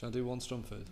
Shall I do one strum first?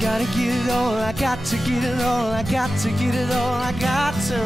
Gotta get it all, I got to get it all, I got to get it all, I got to.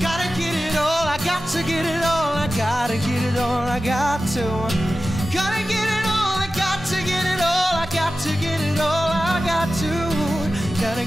Gotta get it all, I got to get it all, I gotta get it all, I got to.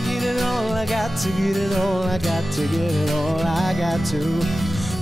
Get it all, I got to get it all, I got to get it all, I got to.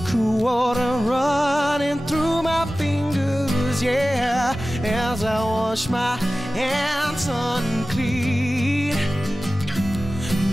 Cool water running through my fingers, yeah, as I wash my hands unclean.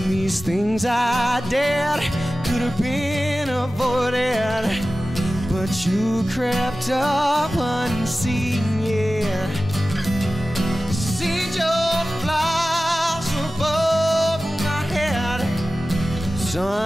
These things I did could have been avoided, but you crept up unseen, yeah.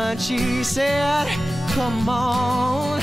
Son, she said, come on.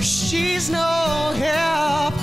She's no help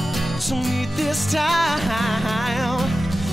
to me this time.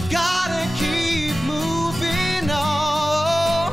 Gotta keep moving on.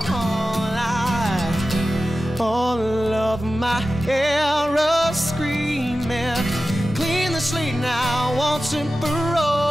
I, all of my arrows screaming. Clean the slate now once and for all.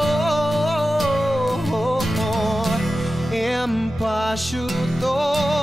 Impartial thoughts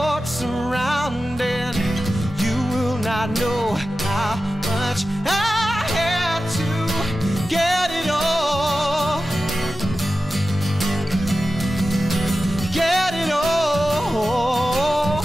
not know how much I had to get it all. Get it all.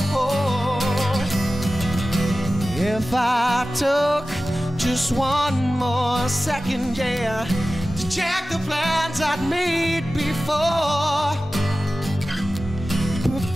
If I took just one more second, yeah, to check the plans I'd made before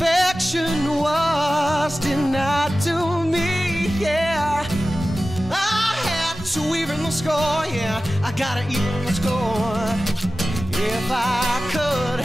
perfection was denied score, yeah. I gotta even the score. If I could,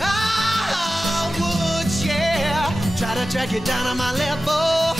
I would, yeah. Try to drag you down on my level,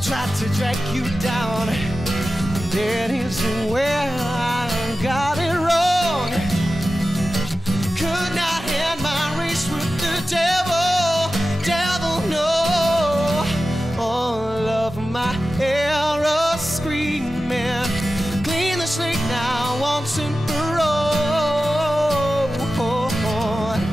try to drag you down. That isn't where I got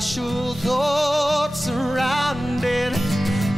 Impartial thoughts surrounded,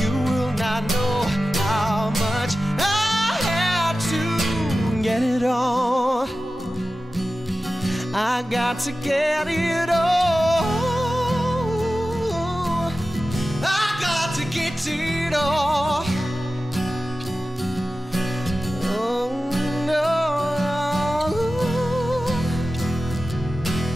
you will not know how much I had to get it all. I got to get it all.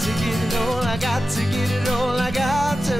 To get it all, I got to get it all, I got to.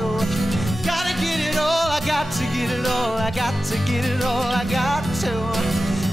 Gotta get it all, I got to get it all, I got to get it all, I got to.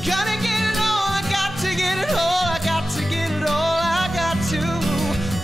Gotta get it all, I got to get it all, I got to get it all, I got to.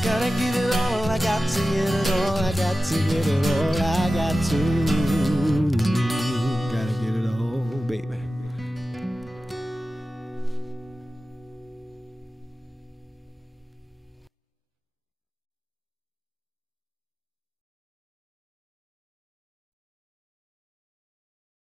Gotta get it all, I got to get it all, I got to get it all, I got to.